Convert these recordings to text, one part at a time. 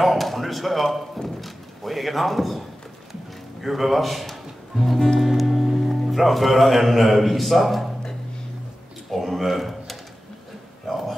Ja, och nu ska jag på egen hand, gubevars, framföra en eh, visa om, eh, ja,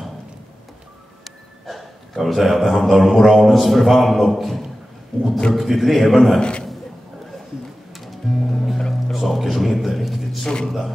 kan väl säga att det handlar om moralens förfall och otuktigt leverne. Saker som inte är riktigt sunda.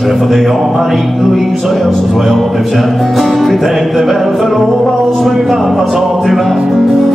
Träffade jag Marie-Louise och jag så tror jag blev kär. Vi tänkte väl förlova oss men pappa sa tyvärr.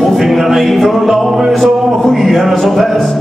Och fingrarna ifrån dagen så skyarna som fest.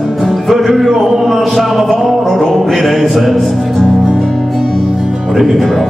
För du och hon har samma far och då blir det incest. Och det är ju bra.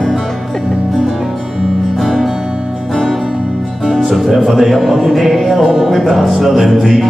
Så träffade jag Linnea och vi prasslade en tid.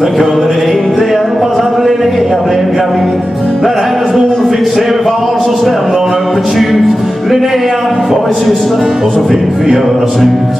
Sen kunde det inte hjälpas att Linnea blev gravid. När hennes mor fick se min far så ställde hon upp ett tjut. Linnea var min syster och så fick vi göra slut.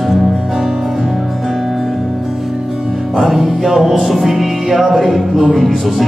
Maria och Sofia, Britt-Louise och Siv.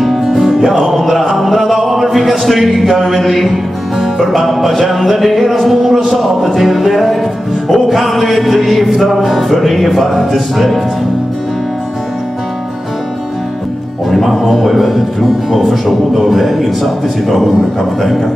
Ja, hundra andra damer fick jag stryka med mitt liv. För pappa kände deras mor och sa det till direkt. Och kan du inte gifta för det är faktiskt släkt. Och min mamma hon var ju väldigt klok och förstående och väl insatt i situationen kan man tänka.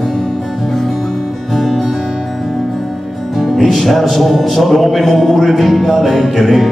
Min kära son, sa då min mor i räcker enkelhet.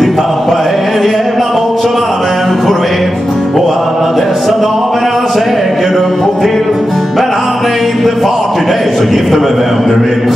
Din pappa är en jävla bock som alla människor vet. Och alla dessa damer är han säkert upp till. Men han är inte far till dig, så gift dig med vem du vill.